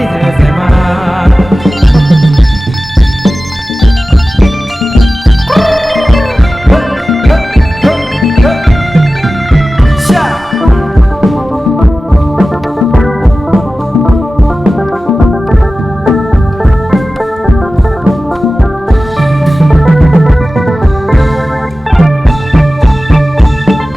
dices de más.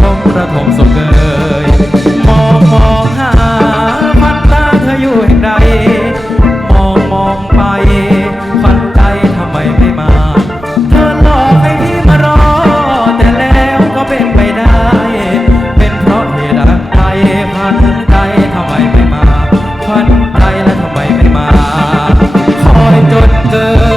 ชมประถมสมเกยมองมองหา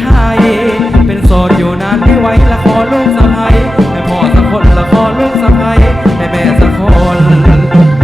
ไทย เป็นโสดอยู่นานไม่ไหวละครลูกสะพ้ยให้พ่อสักคนละครลูกสะพ้ยให้แม่สักคน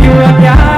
อยู่กับยาก